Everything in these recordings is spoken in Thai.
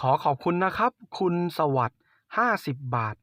ขอขอบคุณนะครับ คุณสวัสดิ์50 บาท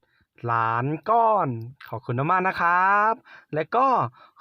หลานก้อน ขอบคุณมากนะครับ และก็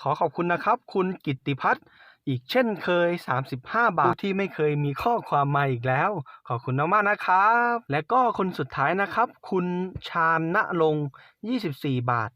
ขอขอบคุณนะครับ คุณกิติพัฒน์อีกเช่นเคย 35 บาทที่ไม่เคยมีข้อความมาอีกแล้ว ขอบคุณมากๆนะครับ และก็คนสุดท้ายนะครับ คุณชาญณลงค์24 บาท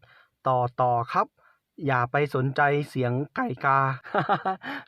ต่อต่อครับ อย่าไปสนใจเสียงไก่กา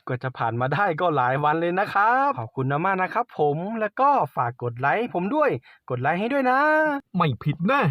กว่าจะผ่านมาได้ก็หลายวันเลยนะครับ ขอบคุณมากนะครับผมแล้วก็ฝากกดไลค์ผมด้วย กดไลค์ให้ด้วยนะ ไม่ผิดแน่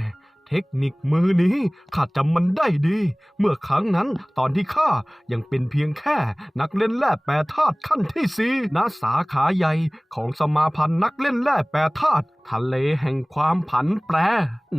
เทคนิคมือนี้ข้าจำมันได้ดี เมื่อครั้งนั้นตอนที่ข้ายังเป็นเพียงแค่นักเล่นแร่แปรธาตุขั้นที่สี่ณสาขาใหญ่ของสมาพันธ์นักเล่นแร่แปรธาตุ ทะเลแห่งความผันแปร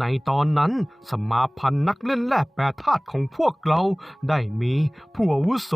ในตอนนั้นสมาพันธ์นักเล่นแร่แปรธาตุของพวกเราได้มีผู้อาวุโส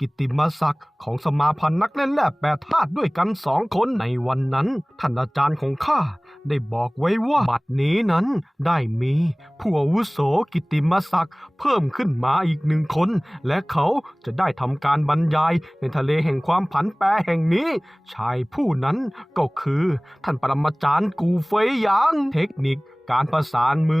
กิตติมศักดิ์ของสมาพันธ์นักเล่นแร่แปรธาตุด้วยกันสองคนในวันนั้น ท่านอาจารย์ของข้าได้บอกไว้ว่าบัดนี้นั้นได้มีผู้อาวุโสกิตติมศักดิ์เพิ่มขึ้นมาอีกหนึ่งคน และเขาจะได้ทำการบรรยายในทะเลแห่งความผันแปรแห่งนี้ ชายผู้นั้นก็คือท่านปรมาจารย์กูเฟยหยาง เทคนิคการประสานมื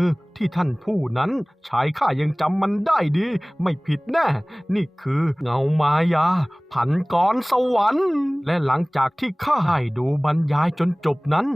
อที่ท่านผู้นั้นชายข้ายังจำมันได้ดี ไม่ผิดแน่ นี่คือเงามายา ผันกรสวรรค์ และหลังจากที่ข้าได้ดูบรรยายจนจบนั้น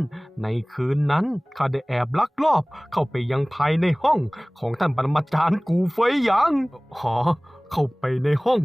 ในคืนนั้นข้าได้แอบลักลอบเข้าไปยังภายในห้องของท่านปรมาจารย์กูเฟยหยางหอเข้าไปในห้อง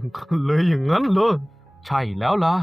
เลยอย่างนั้นเลย ใช่แล้วล่ะ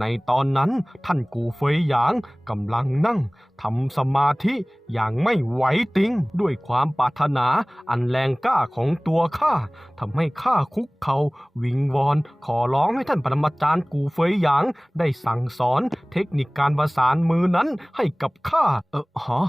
ในตอนนั้นท่านกูเฟยหยางกำลังนั่งทำสมาธิอย่างไม่ไหวติง ด้วยความปรารถนาอันแรงกล้าของตัวข้าทำให้ข้าคุกเขาวิงวอน ขอร้องให้ท่านปรมาจารย์กูเฟยหยาง ได้สั่งสอนเทคนิคการประสานมือนั้นให้กับข้าเออฮะ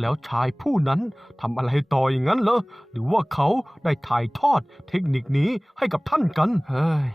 แล้วชายผู้นั้นทำอะไรต่ออย่างนั้นเหรอหรือว่าเขาได้ถ่ายทอดเทคนิคนี้ให้กับท่านกันเฮ้ย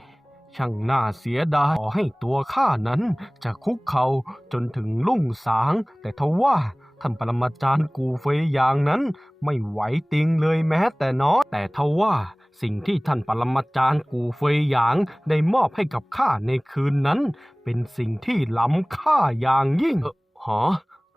ช่างน่าเสียดายขอให้ตัวข้านั้นจะคุกเขาจนถึงลุ่งสาง แต่ทว่าท่านปรมาจารย์กูเฟยยางนั้น ไม่ไหวติงเลยแม้แต่น้อยแต่ทว่าสิ่งที่ท่านปรมาจารย์กูเฟยหยางได้มอบให้กับข้าในคืนนั้น เป็นสิ่งที่ล้ำค่าอย่างยิ่งเออหอ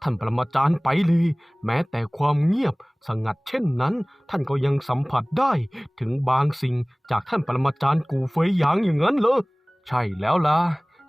ท่านปรมาจารย์ไปเลย แม้แต่ความเงียบสงัดเช่นนั้น ท่านก็ยังสัมผัสได้ ถึงบางสิ่งจากท่านปรมาจารย์กูเฟยหยางอย่างนั้นเหรอใช่แล้วล่ะ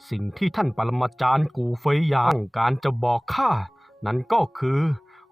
สิ่งที่ท่านปรมาจารย์กูเฟยหยางต้องการจะบอกข้านั้นก็คือ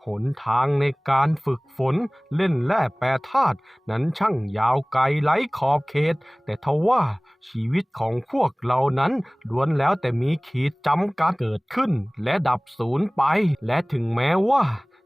หนทางในการฝึกฝนเล่นแร่แปรธาตุนั้นช่างยาวไกลไร้ขอบเขต แต่ทว่าชีวิตของพวกเรานั้นล้วนแล้วแต่มีขีดจำกัดเกิดขึ้น และดับสูญไป และถึงแม้ว่า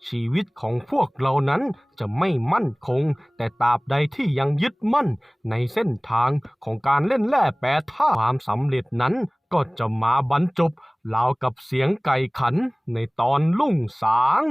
ชีวิตของพวกเรานั้นจะไม่มั่นคง แต่ตราบใดที่ยังยึดมั่นในเส้นทางของการเล่นแร่แปรธาตุความสำเร็จนั้นก็จะมาบรรจบราวกับเสียงไก่ขันในตอนลุ่งสาง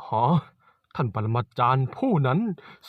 เออฮะท่านปรมาจารย์ผู้นั้น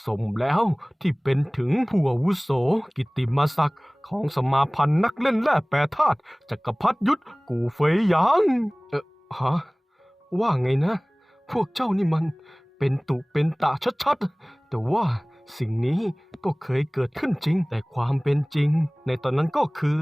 สมแล้วที่เป็นถึงผู้อาวุโสกิตติมศักดิ์ของสมาพันธ์นักเล่นแร่แปรธาตุจักรพรรดิยุทธกูเฟยหยาง เออฮะว่าไงนะ พวกเจ้านี่มันเป็นตุเป็นตาชัดๆ แต่ว่า สิ่งนี้ก็เคยเกิดขึ้นจริง แต่ความเป็นจริง ในตอนนั้นก็คือ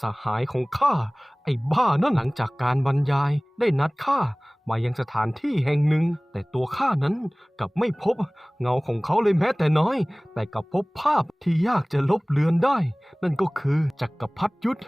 สหายของข้า ไอ้บ้านั่นหลังจากการบรรยาย ได้นัดข้ามายังสถานที่แห่งหนึ่ง แต่ตัวข้านั้นกลับไม่พบ เงาของเขาเลยแม้แต่น้อย แต่กลับพบภาพที่ยากจะลบเลือนได้ นั่นก็คือจักรพรรดิยุทธ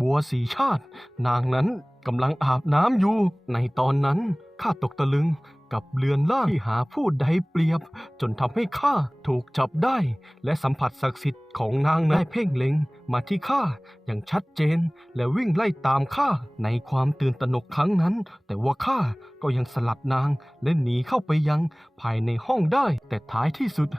บัวสีชาติ นางนั้นกำลังอาบน้ำอยู่ ในตอนนั้นข้าตกตะลึง กับเรือนล่างที่หาผู้ใดเปรียบ จนทำให้ข้าถูกจับได้ และสัมผัสศักดิ์สิทธิ์ของนางนั้นได้เพ่งเล็งมาที่ข้าอย่างชัดเจน และวิ่งไล่ตามข้าในความตื่นตระหนกครั้งนั้น แต่ว่าข้าก็ยังสลัดนางและหนีเข้าไปยังภายในห้องได้ แต่ท้ายที่สุด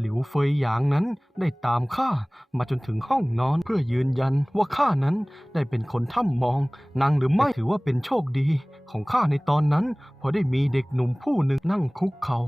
หลิวเฟยหยางนั้นได้ตามข้ามาจนถึงห้องนอนเพื่อยืนยันว่าข้านั้นได้เป็นคนถ้ำมองนางหรือไม่ถือว่าเป็นโชคดี ของข้าในตอนนั้น พอได้มีเด็กหนุ่มผู้หนึ่งนั่งคุกเขา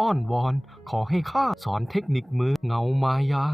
อ้อนวอน ขอให้ข้าสอนเทคนิคมือเงามายา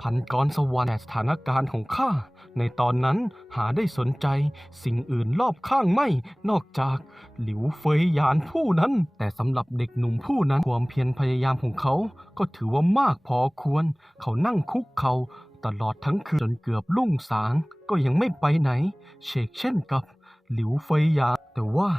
พันกรสวรรค์แต่สถานการณ์ของข้าในตอนนั้นหาได้สนใจ สิ่งอื่นรอบข้างไม่ นอกจากหลิวเฟยหยานผู้นั้น แต่สำหรับเด็กหนุ่มผู้นั้นความเพียรพยายามของเขา ก็ถือว่ามากพอควร เขานั่งคุกเขาตลอดทั้งคืนจนเกือบรุ่งสาง ก็ยังไม่ไปไหน เชกเช่นกับหลิวเฟยหยานแต่ว่า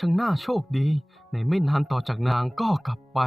ช่างน่าโชคดี ในไม่นานต่อจากนางก็กลับไป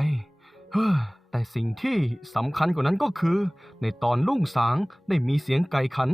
เฮ้อแต่สิ่งที่สำคัญกว่านั้นก็คือ ในตอนรุ่งสางได้มีเสียงไก่ขัน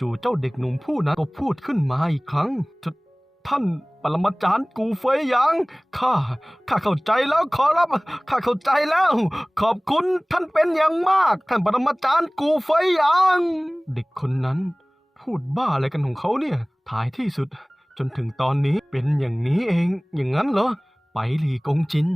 จู่ๆเจ้าเด็กหนุ่มผู้นั้นก็พูดขึ้นมาอีกครั้งทท่านปรมาจารย์กูเฟยหยางข้าข้าเข้าใจแล้วขอรับข้าเข้าใจแล้ว ขอบคุณท่านเป็นอย่างมาก ท่านปรมาจารย์กูเฟยหยาง เด็กคนนั้น พูดบ้าอะไรกันของเขาเนี่ยท้ายที่สุด จนถึงตอนนี้เป็นอย่างนี้เองอย่างนั้นเหรอ ไปหลีกงจิน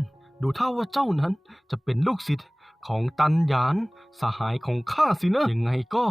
ดูท่าว่าเจ้านั้นจะเป็นลูกศิษย์ของตันหยานสหายของข้าสินะยังไงก็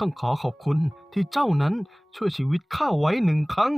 ต้องขอขอบคุณที่เจ้านั้นช่วยชีวิตข้าไว้หนึ่งครั้ง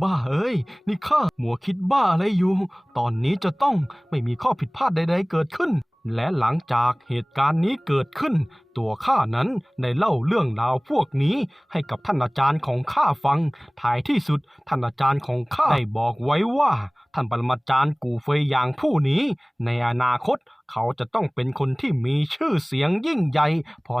บ้าเอ้ย นี่ข้าหมัวคิดบ้าอะไรอยู่ ตอนนี้จะต้องไม่มีข้อผิดพลาดใดๆเกิดขึ้น และหลังจากเหตุการณ์นี้เกิดขึ้น ตัวข้านั้นได้เล่าเรื่องราวพวกนี้ให้กับท่านอาจารย์ของข้าฟัง ท้ายที่สุดท่านอาจารย์ของข้าได้บอกไว้ว่า ท่านปรมาจารย์กูเฟยหยางผู้นี้ ในอนาคตเขาจะต้องเป็นคนที่มีชื่อเสียงยิ่งใหญ่ เพราะ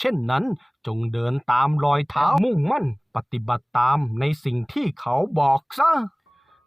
เช่นนั้นจงเดินตามรอยเท้ามุ่งมั่น ปฏิบัติตามในสิ่งที่เขาบอกซะ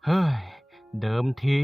เฮ้ย เดิมที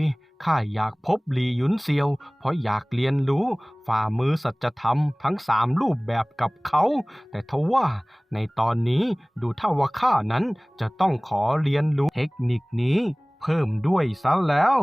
ข้าอยากพบหลีหยุนเซียว เพราะอยากเรียนรู้ฝ่ามือสัจธรรมทั้งสามรูปแบบกับเขา แต่ทว่าในตอนนี้ดูท่าว่าข้านั้นจะต้องขอเรียนรู้เทคนิคนี้ เพิ่มด้วยซะแล้ว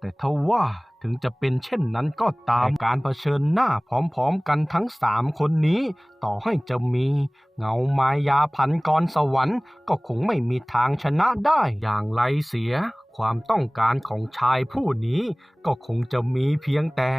แต่ทว่าถึงจะเป็นเช่นนั้นก็ตามการเผชิญหน้าพร้อมๆกันทั้งสามคนนี้ ต่อให้จะมี เงามายาพันกรสวรรค์ ก็คงไม่มีทางชนะได้อย่างไรเสีย ความต้องการของชายผู้นี้ก็คงจะมีเพียงแต่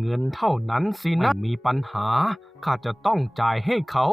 เงินเท่านั้นสินะไม่มีปัญหา ข้าจะต้องจ่ายให้เขา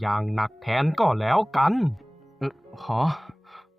อย่างหนักแทนก็แล้วกันเออหอ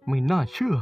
ไม่น่าเชื่อ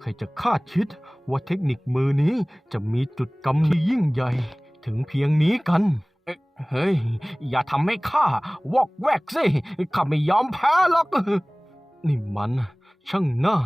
ใครจะคาดคิดว่าเทคนิคมือนี้จะมีจุดกำที่ยิ่งใหญ่ถึงเพียงนี้กันเอ๊ะเฮ้ย อย่าทำให้ข้าวอกแวกสิ ข้าไม่ยอมแพ้หรอก นี่มันช่างน่า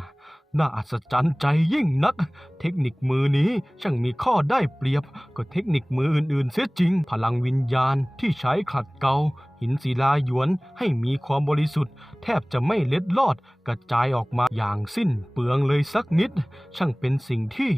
น่าอัศจรรย์ใจยิ่งนัก เทคนิคมือนี้ช่างมีข้อได้เปรียบก็เทคนิคมืออื่นๆเสียจริง พลังวิญญาณที่ใช้ขัดเกลาหินศิลาหยวนให้มีความบริสุทธิ์ แทบจะไม่เล็ดลอด กระจายออกมาอย่างสิ้นเปลืองเลยสักนิด ช่างเป็นสิ่งที่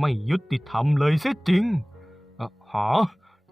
ไม่ยุติธรรมเลยเสียจริงอะหา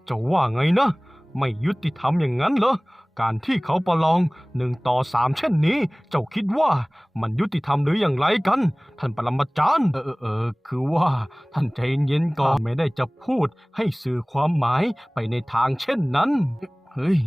จะว่าไงนะ ไม่ยุติธรรมอย่างนั้นเหรอ การที่เขาประลองหนึ่งต่อสามเช่นนี้ เจ้าคิดว่ามันยุติธรรมหรืออย่างไรกัน ท่านปรมาจารย์ เออเออเออคือว่าท่านใจเย็นๆก่อนไม่ได้จะพูดให้สื่อความหมายไปในทางเช่นนั้นเฮ้ย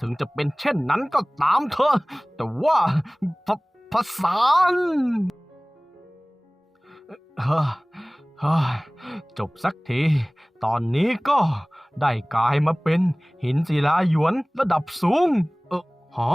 ถึงจะเป็นเช่นนั้นก็ตามเถอะแต่ว่าภาภาษานเฮ้อเฮ้ยจบสักที ตอนนี้ก็ ได้กลายมาเป็นหินศิลาหยวนระดับสูง เออหอ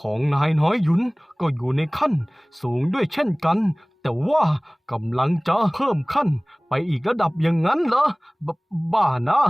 ของนายน้อยหยุนก็อยู่ในขั้นสูงด้วยเช่นกัน แต่ว่ากำลังจะเพิ่มขั้นไปอีกระดับอย่างนั้นเหรอบบ้านะ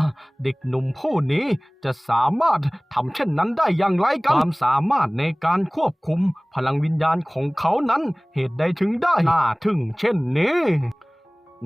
เด็กหนุ่มผู้นี้จะสามารถทำเช่นนั้นได้อย่างไรกัน ความสามารถในการควบคุมพลังวิญญาณของเขานั้นเหตุใดถึงได้น่าทึ่งเช่นนี้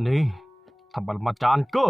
นี่ท่านปรมาจารย์เก็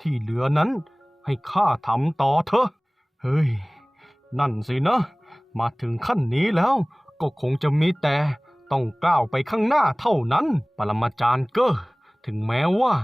ที่เหลือนั้น ให้ข้าทำต่อเถอะ เฮ้ย นั่นสินะ มาถึงขั้นนี้แล้วก็คงจะมีแต่ต้องก้าวไปข้างหน้าเท่านั้น ปรมาจารย์เก็ถึงแม้ว่า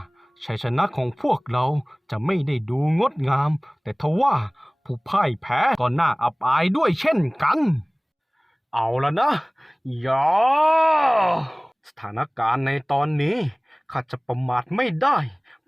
ชัยชนะของพวกเราจะไม่ได้ดูงดงาม แต่ทว่าผู้พ่ายแพ้ก็น่าอับอายด้วยเช่นกัน เอาละนะยาสถานการณ์ในตอนนี้ข้าจะประมาทไม่ได้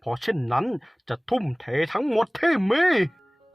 เพราะเช่นนั้นจะทุ่มเททั้งหมดที่มี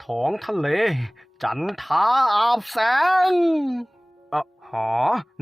ท้องทะเล จันทาอาบแสงอะหอ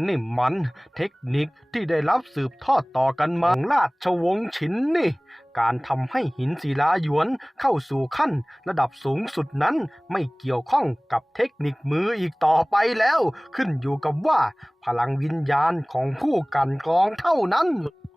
นี่มันเทคนิคที่ได้รับสืบทอดต่อกันมาของราชวงศ์ฉินนี่ การทำให้หินศิลาหยวนเข้าสู่ขั้นระดับสูงสุดนั้นไม่เกี่ยวข้องกับเทคนิคมืออีกต่อไปแล้ว ขึ้นอยู่กับว่า พลังวิญญาณของผู้กันกรองเท่านั้น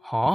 หอ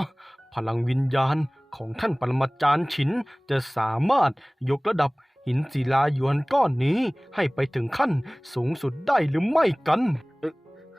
พลังวิญญาณ ของท่านปรมาจารย์ฉินจะสามารถยกระดับหินศิลาหยวนก้อนนี้ให้ไปถึงขั้นสูงสุดได้หรือไม่กัน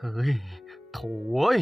เฮ้ย โถย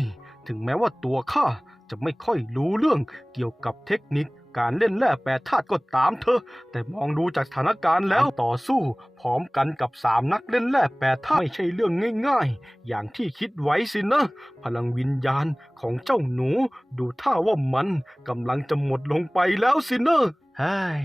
ถึงแม้ว่าตัวข้าจะไม่ค่อยรู้เรื่องเกี่ยวกับเทคนิค การเล่นแร่แปรธาตุก็ตามเธอ แต่มองดูจากสถานการณ์แล้วต่อสู้ พร้อมกันกับสามนักเล่นแร่แปรธาตุไม่ใช่เรื่องง่ายๆ อย่างที่คิดไว้สินะ พลังวิญญาณของเจ้าหนู ดูท่าว่ามันกำลังจะหมดลงไปแล้วสินะเฮ้ย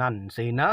นั่นสินะ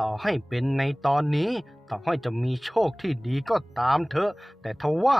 ต่อให้เป็นในตอนนี้ ต่อให้จะมีโชคที่ดีก็ตามเถอะ แต่ทว่า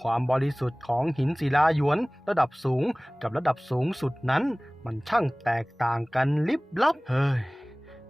ความบริสุทธิ์ของหินศิลาหยวนระดับสูงกับระดับสูงสุดนั้น มันช่างแตกต่างกันลิบลับ เฮ้ย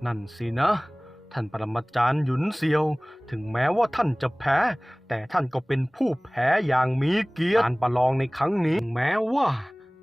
นั่นสินะ ท่านปรมาจารย์หยุนเซียว ถึงแม้ว่าท่านจะแพ้ แต่ท่านก็เป็นผู้แพ้อย่างมีเกียรติการประลองในครั้งนี้ แม้ว่า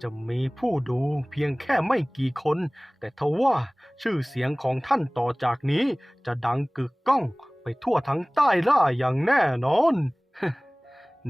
จะมีผู้ดูเพียงแค่ไม่กี่คน แต่ทว่าชื่อเสียงของท่านต่อจากนี้จะดังกึกก้องไปทั่วทั้งใต้ล่าอย่างแน่นอน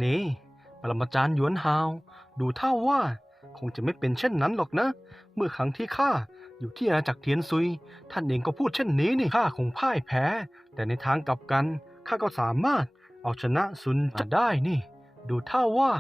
นี่ปรมาจารย์หยวนฮาว ดูท่าว่า คงจะไม่เป็นเช่นนั้นหรอกนะ เมื่อครั้งที่ข้าอยู่ที่อาณาจักรเทียนซุย ท่านเองก็พูดเช่นนี้นี่ข้าคงพ่ายแพ้ แต่ในทางกลับกันข้าก็สามารถเอาชนะซุนจะได้นี่ ดูท่าว่า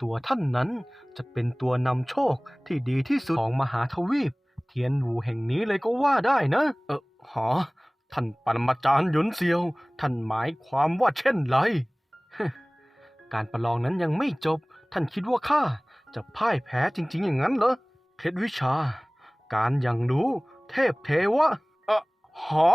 ตัวท่านนั้นจะเป็นตัวนำโชคที่ดีที่สุดของมหาทวีป เทียนหูแห่งนี้เลยก็ว่าได้นะ เออหอท่านปรมาจารย์หยุนเซียว ท่านหมายความว่าเช่นไร การประลองนั้นยังไม่จบ ท่านคิดว่าข้าจะพ่ายแพ้จริง ๆ อย่างนั้นเหรอ เคล็ดวิชา การยังรู้ เทพเทวะเอ่อหอ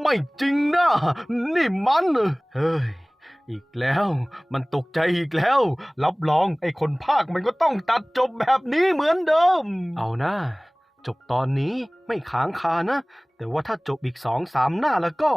ไม่จริงนะ นี่มันเฮ้ย อีกแล้ว มันตกใจอีกแล้ว รับรองไอ้คนภาคมันก็ต้องตัดจบแบบนี้เหมือนเดิม เอานะ จบตอนนี้ไม่ขางคานะ แต่ว่าถ้าจบอีกสองสามหน้าแล้วก็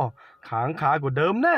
ขางคากว่าเดิมแน่